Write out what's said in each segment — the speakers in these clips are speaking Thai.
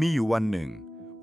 มีอยู่วันหนึ่ง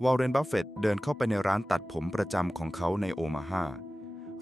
วอร์เรนบัฟเฟต์เดินเข้าไปในร้านตัดผมประจำของเขาในโอมาฮา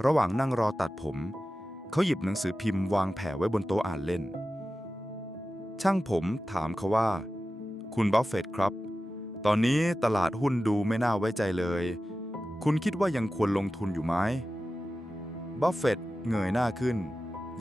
ระหว่างนั่งรอตัดผม เขาหยิบหนังสือพิมพ์วางแผ่ไว้บนโต๊ะอ่านเล่น ช่างผมถามเขาว่า คุณบัฟเฟต์ครับ ตอนนี้ตลาดหุ้นดูไม่น่าไว้ใจเลย คุณคิดว่ายังควรลงทุนอยู่ไหมบัฟเฟตต์เงยหน้าขึ้น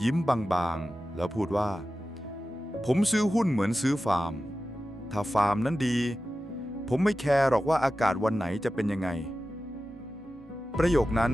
ยิ้มบางๆ แล้วพูดว่า ผมซื้อหุ้นเหมือนซื้อฟาร์ม ถ้าฟาร์มนั้นดี ผมไม่แคร์หรอกว่าอากาศวันไหนจะเป็นยังไง ประโยคนั้น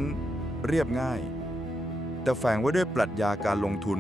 เรียบง่าย แต่แฝงไว้ด้วยปรัชญาการลงทุน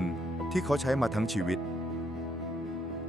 ที่เขาใช้มาทั้งชีวิต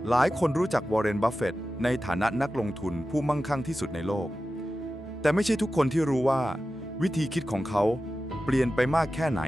หลายคนรู้จักวอร์เรน บัฟเฟตต์ในฐานะนักลงทุนผู้มั่งคั่งที่สุดในโลก แต่ไม่ใช่ทุกคนที่รู้ว่า วิธีคิดของเขาเปลี่ยนไปมากแค่ไหน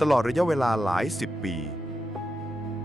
ตลอดระยะเวลาหลายสิบปี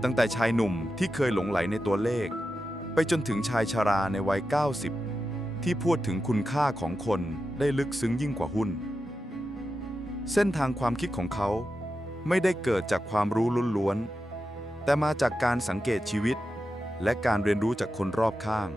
ตั้งแต่ชายหนุ่มที่เคยหลงไหลในตัวเลข ไปจนถึงชายชาราในวัย 90 ที่พูดถึงคุณค่าของคนได้ลึกซึ้งยิ่งกว่าหุ้น เส้นทางความคิดของเขา ไม่ได้เกิดจากความรู้ล้วนๆ แต่มาจากการสังเกตชีวิต และการเรียนรู้จากคนรอบข้าง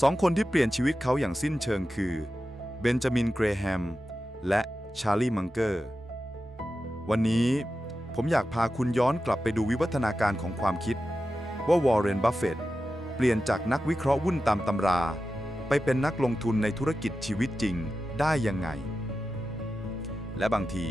สองคนที่เปลี่ยนชีวิตเขาอย่างสิ้นเชิงคือ เบนจามิน เกรแฮม และชาร์ลีมังเกอร์ วันนี้ผมอยากพาคุณย้อนกลับไปดูวิวัฒนาการของความคิด ว่าวอร์เรน บัฟเฟตต์ เปลี่ยนจากนักวิเคราะห์หุ้นตามตำรา ไปเป็นนักลงทุนในธุรกิจชีวิตจริงได้ยังไง และบางที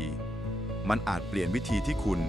มันอาจเปลี่ยนวิธีที่คุณ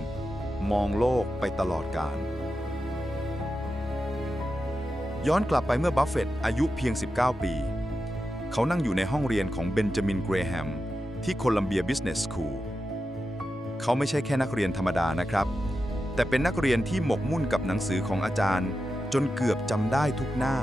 มองโลกไปตลอดกาลย้อนกลับไปเมื่อบัฟเฟตต์อายุเพียง 19 ปี เขานั่งอยู่ในห้องเรียนของเบนจามินเกรแฮมที่โคลัมเบียบิสเนสสคูลเขาไม่ใช่แค่นักเรียนธรรมดานะครับ แต่เป็นนักเรียนที่หมกมุ่นกับหนังสือของอาจารย์ จนเกือบจำได้ทุกหน้า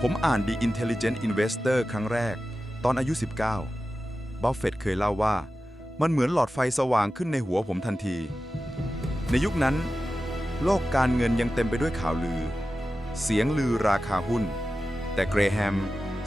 ผมอ่าน The Intelligent Investor ครั้งแรก ตอนอายุ 19 บัฟเฟตเคยเล่าว่า มันเหมือนหลอดไฟสว่างขึ้นในหัวผมทันที ในยุคนั้น โลกการเงินยังเต็มไปด้วยข่าวลือ เสียงลือราคาหุ้น แต่เกรแฮม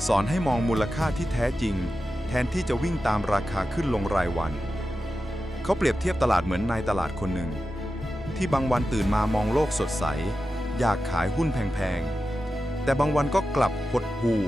สอนให้มองมูลค่าที่แท้จริง แทนที่จะวิ่งตามราคาขึ้นลงรายวัน เขาเปรียบเทียบตลาดเหมือนนายตลาดคนหนึ่ง ที่บางวันตื่นมามองโลกสดใส อยากขายหุ้นแพงๆ แต่บางวันก็กลับหดหู่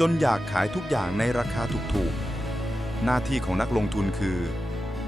จนอยากขายทุกอย่างในราคาถูกๆ หน้าที่ของนักลงทุนคือ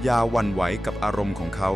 อย่าวันไหวกับอารมณ์ของเขา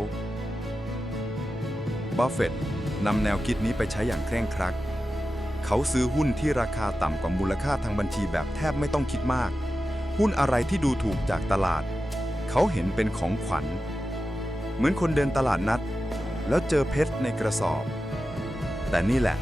บัฟเฟตต์นำแนวคิดนี้ไปใช้อย่างเคร่งครัด เขาซื้อหุ้นที่ราคาต่ำกว่ามูลค่าทางบัญชีแบบแทบไม่ต้องคิดมาก หุ้นอะไรที่ดูถูกจากตลาด เขาเห็นเป็นของขวัญ เหมือนคนเดินตลาดนัด แล้วเจอเพชรในกระสอบ แต่นี่แหละ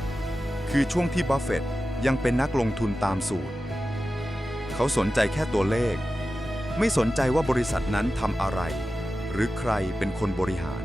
คือช่วงที่บัฟเฟตยังเป็นนักลงทุนตามสูตร เขาสนใจแค่ตัวเลข ไม่สนใจว่าบริษัทนั้นทำอะไร หรือใครเป็นคนบริหาร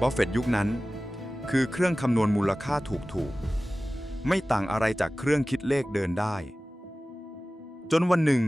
บัฟเฟตยุคนั้น คือเครื่องคำนวณมูลค่าถูกๆ ไม่ต่างอะไรจากเครื่องคิดเลขเดินได้ จนวันหนึ่ง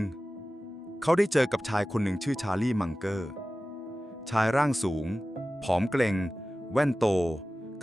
เขาได้เจอกับชายคนหนึ่งชื่อชาลีมังเกอร์ ชายร่างสูง ผอมเกรงแว่นโต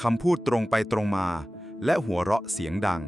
คำพูดตรงไปตรงมา และหัวเราะเสียงดัง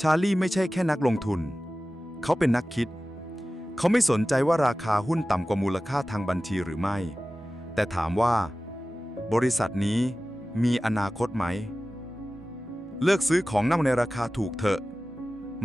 ชาร์ลีไม่ใช่แค่นักลงทุน เขาเป็นนักคิด เขาไม่สนใจว่าราคาหุ้นต่ำกว่ามูลค่าทางบัญชีหรือไม่ แต่ถามว่า บริษัทนี้มีอนาคตไหม เลือกซื้อของเน่าในราคาถูกเถอะ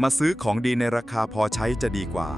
มาซื้อของดีในราคาพอใช้จะดีกว่า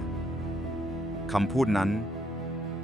คำพูดนั้น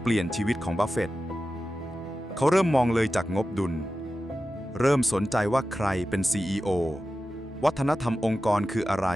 เปลี่ยนชีวิตของบัฟเฟตต์เขาเริ่มมองเลยจากงบดุล เริ่มสนใจว่าใครเป็น CEO วัฒนธรรมองค์กรคืออะไร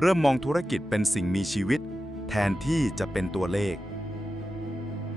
เริ่มมองธุรกิจเป็นสิ่งมีชีวิต แทนที่จะเป็นตัวเลข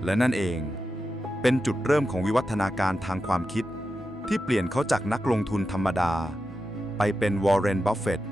และนั่นเอง เป็นจุดเริ่มของวิวัฒนาการทางความคิด ที่เปลี่ยนเขาจากนักลงทุนธรรมดา ไปเป็นวอร์เรน บัฟเฟตต์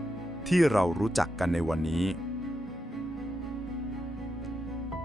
ที่เรารู้จักกันในวันนี้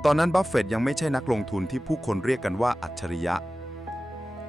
ตอนนั้นบัฟเฟตต์ยังไม่ใช่นักลงทุนที่ผู้คนเรียกกันว่าอัจฉริยะ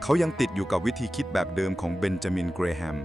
เขายังติดอยู่กับวิธีคิดแบบเดิมของเบนจามินเกรแฮม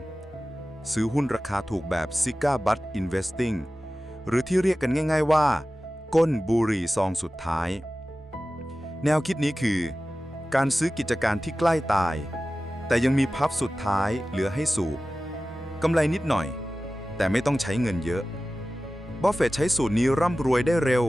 ซื้อหุ้นราคาถูกแบบ s i g a b u t Investing หรือที่เรียกกันง่าย ๆว่า ก้นบุหรี่ซองสุดท้าย แนวคิดนี้คือ การซื้อกิจการที่ใกล้ตาย แต่ยังมีพับสุดท้ายเหลือให้สูบกำไรนิดหน่อย แต่ไม่ต้องใช้เงินเยอะบัฟเฟตต์ใช้สูตรนี้ร่ำรวยได้เร็ว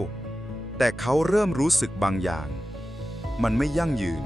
แต่เขาเริ่มรู้สึกบางอย่าง มันไม่ยั่งยืน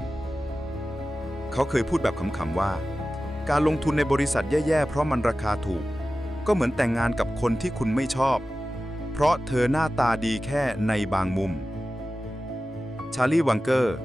เขาเคยพูดแบบขำๆว่า การลงทุนในบริษัทแย่ๆ เพราะมันราคาถูก ก็เหมือนแต่งงานกับคนที่คุณไม่ชอบ เพราะเธอหน้าตาดีแค่ในบางมุม ชาร์ลีวังเกอร์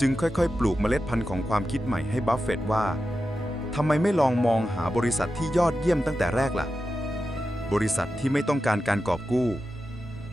จึงค่อยๆ ปลูกเมล็ดพันธุ์ของความคิดใหม่ให้บัฟเฟตว่าทำไมไม่ลองมองหาบริษัทที่ยอดเยี่ยมตั้งแต่แรกล่ะ บริษัทที่ไม่ต้องการการกอบกู้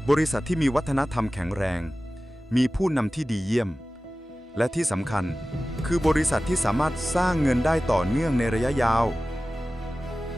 บริษัทที่มีวัฒนธรรมแข็งแรง มีผู้นำที่ดีเยี่ยม และที่สำคัญ คือบริษัทที่สามารถสร้างเงินได้ต่อเนื่องในระยะยาว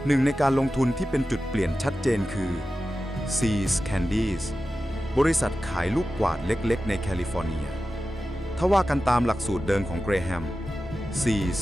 หนึ่งในการลงทุนที่เป็นจุดเปลี่ยนชัดเจนคือ Seas Candies บริษัทขายลูกกวาดเล็กๆ ในแคลิฟอร์เนีย ถ้าว่ากันตามหลักสูตรเดิมของเกรแฮม Seas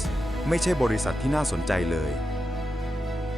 ไม่ใช่บริษัทที่น่าสนใจเลย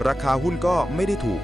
ราคาหุ้นก็ไม่ได้ถูก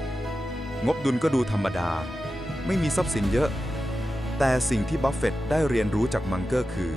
งบดุลก็ดูธรรมดา ไม่มีทรัพย์สินเยอะ แต่สิ่งที่บัฟเฟตต์ได้เรียนรู้จากมังเกอร์คือ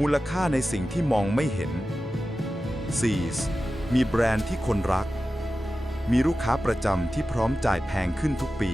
มูลค่าในสิ่งที่มองไม่เห็น Seas มีแบรนด์ที่คนรัก มีลูกค้าประจำที่พร้อมจ่ายแพงขึ้นทุกปี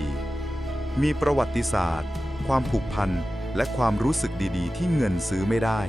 มีประวัติศาสตร์ ความผูกพัน และความรู้สึกดีๆ ที่เงินซื้อไม่ได้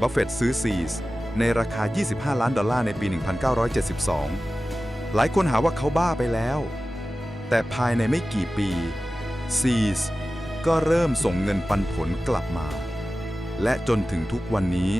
บัฟเฟตซื้อ Seas ในราคา 25 ล้านดอลลาร์ในปี 1972 หลายคนหาว่าเขาบ้าไปแล้ว แต่ภายในไม่กี่ปี Seas ก็เริ่มส่งเงินปันผลกลับมา และจนถึงทุกวันนี้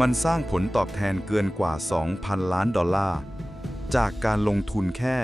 มันสร้างผลตอบแทนเกินกว่า 2,000 ล้านดอลลาร์ จากการลงทุนแค่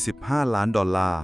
25 ล้านดอลลาร์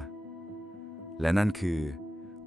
และนั่นคือ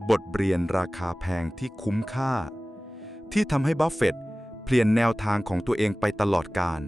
บทเรียนราคาแพงที่คุ้มค่า ที่ทำให้บัฟเฟตต์เปลี่ยนแนวทางของตัวเองไปตลอดกาล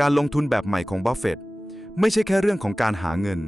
การลงทุนแบบใหม่ของบัฟเฟตต์ไม่ใช่แค่เรื่องของการหาเงิน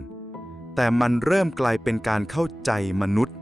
แต่มันเริ่มกลายเป็นการเข้าใจมนุษย์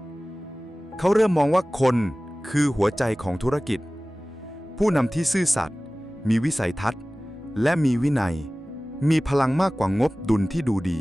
เขาเริ่มมองว่าคน คือหัวใจของธุรกิจ ผู้นำที่ซื่อสัตย์มีวิสัยทัศน์ และมีวินัย มีพลังมากกว่างบดุลที่ดูดี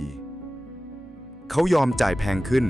เขายอมจ่ายแพงขึ้น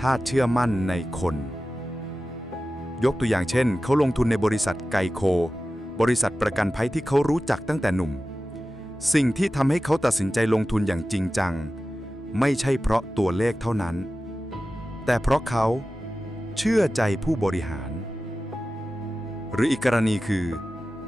ถ้าเชื่อมั่นในคน ยกตัวอย่างเช่น เขาลงทุนในบริษัทไกโค บริษัทประกันภัยที่เขารู้จักตั้งแต่หนุ่ม สิ่งที่ทำให้เขาตัดสินใจลงทุนอย่างจริงจัง ไม่ใช่เพราะตัวเลขเท่านั้น แต่เพราะเขาเชื่อใจผู้บริหาร หรืออีกกรณีคือ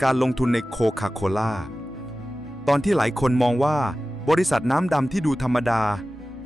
การลงทุนในโคคาโคล่าตอนที่หลายคนมองว่าบริษัทน้ำดำที่ดูธรรมดา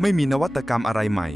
ไม่มีนวัตกรรมอะไรใหม่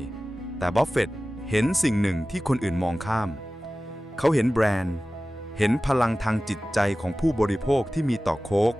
แต่บัฟเฟตต์เห็นสิ่งหนึ่งที่คนอื่นมองข้าม เขาเห็นแบรนด์ เห็นพลังทางจิตใจของผู้บริโภคที่มีต่อโค้ก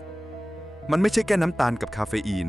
มันไม่ใช่แค่น้ำตาลกับคาเฟอีน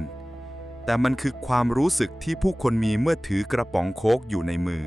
แต่มันคือความรู้สึกที่ผู้คนมีเมื่อถือกระป๋องโค้กอยู่ในมือ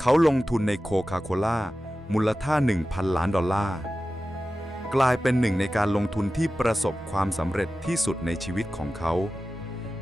เขาลงทุนในโคคาโคล่า มูลค่า 1,000 ล้านดอลลาร์ กลายเป็นหนึ่งในการลงทุนที่ประสบความสำเร็จที่สุดในชีวิตของเขา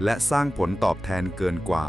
และสร้างผลตอบแทนเกินกว่า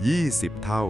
20 เท่า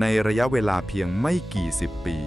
ในระยะเวลาเพียงไม่กี่สิบปี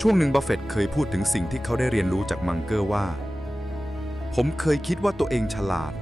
ช่วงหนึ่งบัฟเฟตต์เคยพูดถึงสิ่งที่เขาได้เรียนรู้จากมังเกอร์ว่า ผมเคยคิดว่าตัวเองฉลาด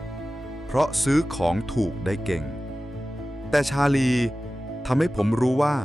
เพราะซื้อของถูกได้เก่ง แต่ชาลีทำให้ผมรู้ว่า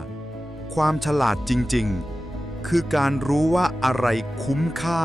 ความฉลาดจริงๆ คือการรู้ว่าอะไรคุ้มค่า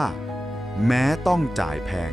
แม้ต้องจ่ายแพง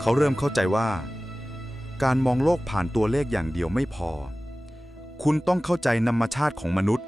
เขาเริ่มเข้าใจว่า การมองโลกผ่านตัวเลขอย่างเดียวไม่พอ คุณต้องเข้าใจธรรมชาติของมนุษย์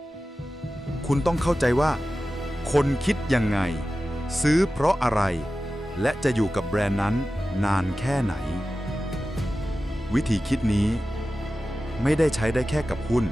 คุณต้องเข้าใจว่า คนคิดยังไง ซื้อเพราะอะไร และจะอยู่กับแบรนด์นั้นนานแค่ไหน วิธีคิดนี้ ไม่ได้ใช้ได้แค่กับหุ้น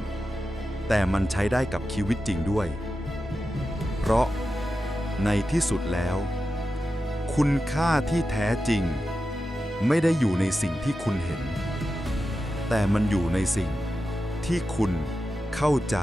แต่มันใช้ได้กับชีวิตจริงด้วย เพราะในที่สุดแล้ว คุณค่าที่แท้จริง ไม่ได้อยู่ในสิ่งที่คุณเห็น แต่มันอยู่ในสิ่งที่คุณเข้าใจ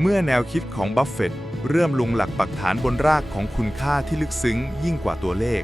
เมื่อแนวคิดของบัฟเฟตต์เริ่มลงหลักปักฐานบนรากของคุณค่าที่ลึกซึ้งยิ่งกว่าตัวเลข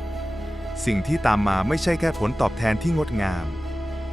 สิ่งที่ตามมาไม่ใช่แค่ผลตอบแทนที่งดงาม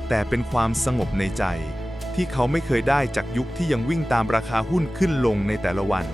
แต่เป็นความสงบในใจ ที่เขาไม่เคยได้จากยุคที่ยังวิ่งตามราคาหุ้นขึ้นลงในแต่ละวัน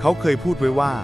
เขาเคยพูดไว้ว่า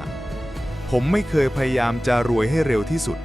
ผมไม่เคยพยายามจะรวยให้เร็วที่สุด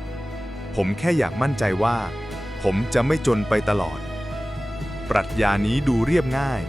ผมแค่อยากมั่นใจว่า ผมจะไม่จนไปตลอด ปรัชญานี้ดูเรียบง่าย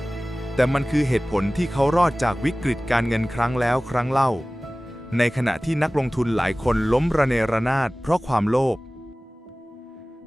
แต่มันคือเหตุผลที่เขารอดจากวิกฤตการเงินครั้งแล้วครั้งเล่า ในขณะที่นักลงทุนหลายคนล้มระเนระนาดเพราะความโลภ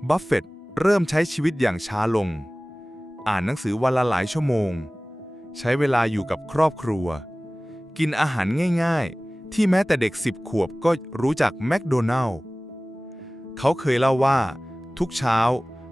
บัฟเฟตต์เริ่มใช้ชีวิตอย่างช้าลง อ่านหนังสือวันละหลายชั่วโมง ใช้เวลาอยู่กับครอบครัว กินอาหารง่ายๆ ที่แม้แต่เด็กสิบขวบก็รู้จักแมคโดนัลล์เขาเคยเล่าว่า ทุกเช้า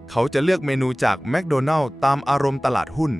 เขาจะเลือกเมนูจากแมคโดนัลล์ตามอารมณ์ตลาดหุ้น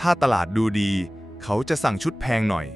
ถ้าตลาดดูดี เขาจะสั่งชุดแพงหน่อย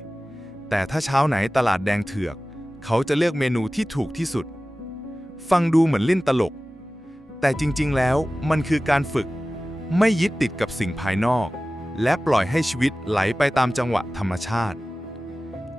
แต่ถ้าเช้าไหนตลาดแดงเถือก เขาจะเลือกเมนูที่ถูกที่สุด ฟังดูเหมือนเล่นตลก แต่จริงๆแล้วมันคือการฝึก ไม่ยึดติดกับสิ่งภายนอก และปล่อยให้ชีวิตไหลไปตามจังหวะธรรมชาติ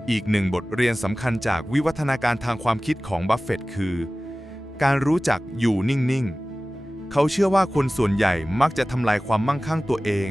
อีกหนึ่งบทเรียนสำคัญจากวิวัฒนาการทางความคิดของบัฟเฟตต์คือ การรู้จักอยู่นิ่ง ๆ เขาเชื่อว่าคนส่วนใหญ่มักจะทำลายความมั่งคั่งตัวเอง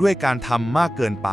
ด้วยการทำมากเกินไป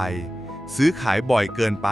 ซื้อขายบ่อยเกินไป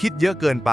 คิดเยอะเกินไป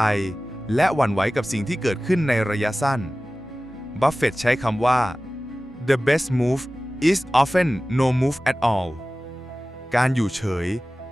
และหวั่นไหวกับสิ่งที่เกิดขึ้นในระยะสั้น บัฟเฟตต์ใช้คำว่า the best move is often no move at all การอยู่เฉย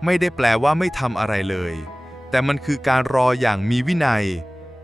ไม่ได้แปลว่าไม่ทำอะไรเลย แต่มันคือการรออย่างมีวินัย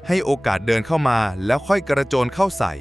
ให้โอกาสเดินเข้ามาแล้วค่อยกระโจนเข้าใส่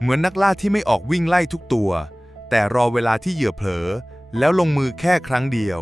เหมือนนักล่าที่ไม่ออกวิ่งไล่ทุกตัว แต่รอเวลาที่เหยื่อเผลอ แล้วลงมือแค่ครั้งเดียว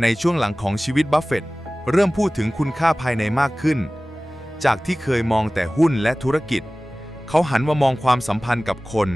ในช่วงหลังของชีวิตบัฟเฟตต์เริ่มพูดถึงคุณค่าภายในมากขึ้น จากที่เคยมองแต่หุ้นและธุรกิจ เขาหันมามองความสัมพันธ์กับคน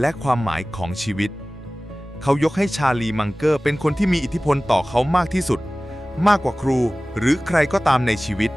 และความหมายของชีวิต เขายกให้ชาลีมังเกอร์เป็นคนที่มีอิทธิพลต่อเขามากที่สุด มากกว่าครูหรือใครก็ตามในชีวิต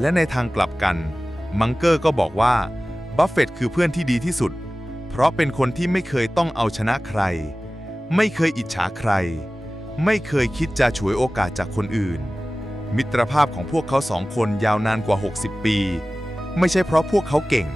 และในทางกลับกัน มังเกอร์ก็บอกว่าบัฟเฟตต์คือเพื่อนที่ดีที่สุด เพราะเป็นคนที่ไม่เคยต้องเอาชนะใคร ไม่เคยอิจฉาใคร ไม่เคยคิดจะฉวยโอกาสจากคนอื่น มิตรภาพของพวกเขาสองคนยาวนานกว่า 60 ปี ไม่ใช่เพราะพวกเขาเก่ง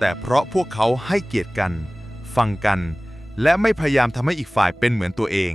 แต่เพราะพวกเขาให้เกียรติกัน ฟังกัน และไม่พยายามทำให้อีกฝ่ายเป็นเหมือนตัวเอง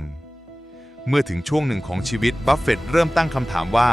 เมื่อถึงช่วงหนึ่งของชีวิตบัฟเฟต์เริ่มตั้งคำถามว่า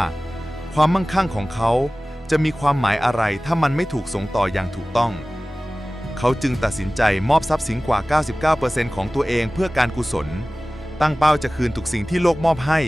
ความมั่งคั่งของเขาจะมีความหมายอะไรถ้ามันไม่ถูกส่งต่ออย่างถูกต้อง เขาจึงตัดสินใจมอบทรัพย์สินกว่า 99%ของตัวเองเพื่อการกุศล ตั้งเป้าจะคืนทุกสิ่งที่โลกมอบให้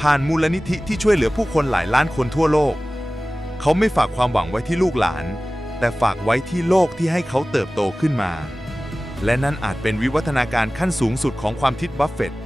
ผ่านมูลนิธิที่ช่วยเหลือผู้คนหลายล้านคนทั่วโลก เขาไม่ฝากความหวังไว้ที่ลูกหลาน แต่ฝากไว้ที่โลกที่ให้เขาเติบโตขึ้นมา และนั่นอาจเป็นวิวัฒนาการขั้นสูงสุดของความคิดบัฟเฟตต์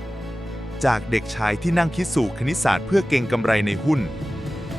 จากเด็กชายที่นั่งคิดสู่คณิตศาสตร์เพื่อเก่งกำไรในหุ้น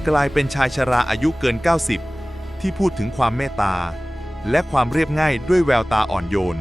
กลายเป็นชายชราอายุเกิน 90 ที่พูดถึงความเมตตา และความเรียบง่ายด้วยแววตาอ่อนโยน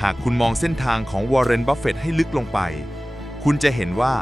หากคุณมองเส้นทางของวอร์เรนบัฟเฟตต์ให้ลึกลงไป คุณจะเห็นว่า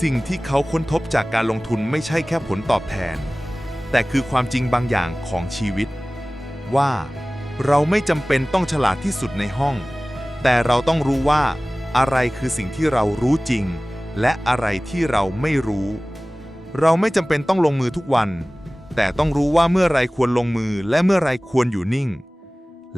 สิ่งที่เขาค้นพบจากการลงทุนไม่ใช่แค่ผลตอบแทน แต่คือความจริงบางอย่างของชีวิต ว่าเราไม่จำเป็นต้องฉลาดที่สุดในห้อง แต่เราต้องรู้ว่าอะไรคือสิ่งที่เรารู้จริง และอะไรที่เราไม่รู้ เราไม่จำเป็นต้องลงมือทุกวัน แต่ต้องรู้ว่าเมื่อไรควรลงมือและเมื่อไรควรอยู่นิ่ง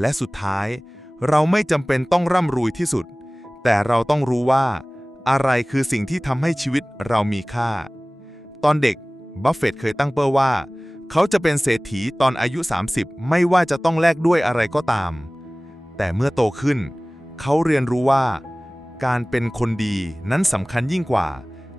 และสุดท้าย เราไม่จำเป็นต้องร่ำรวยที่สุด แต่เราต้องรู้ว่า อะไรคือสิ่งที่ทำให้ชีวิตเรามีค่า ตอนเด็กบัฟเฟต์เคยตั้งเป้าว่า เขาจะเป็นเศรษฐีตอนอายุ 30 ไม่ว่าจะต้องแลกด้วยอะไรก็ตาม แต่เมื่อโตขึ้น เขาเรียนรู้ว่า การเป็นคนดีนั้นสำคัญยิ่งกว่า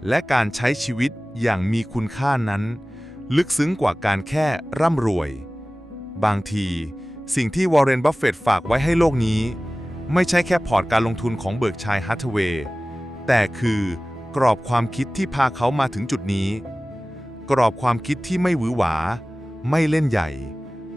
และการใช้ชีวิตอย่างมีคุณค่านั้น ลึกซึ้งกว่าการแค่ร่ำรวย บางที สิ่งที่วอร์เรนบัฟเฟตต์ฝากไว้ให้โลกนี้ ไม่ใช่แค่พอร์ตการลงทุนของเบิร์กชัยฮัตเวย์แต่คือกรอบความคิดที่พาเขามาถึงจุดนี้ กรอบความคิดที่ไม่หวือหวา ไม่เล่นใหญ่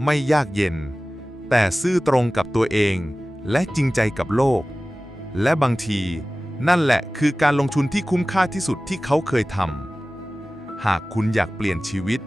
ไม่ยากเย็น แต่ซื่อตรงกับตัวเองและจริงใจกับโลก และบางทีนั่นแหละคือการลงทุนที่คุ้มค่าที่สุดที่เขาเคยทำ หากคุณอยากเปลี่ยนชีวิต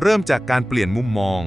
เริ่มจากการเปลี่ยนมุมมอง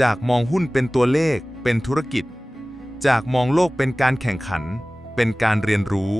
จากมองหุ้นเป็นตัวเลข เป็นธุรกิจ จากมองโลกเป็นการแข่งขัน เป็นการเรียนรู้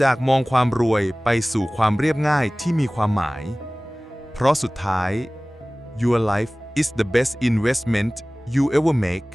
จากมองความรวยไปสู่ความเรียบง่ายที่มีความหมาย เพราะสุดท้าย your life is the best investment you ever make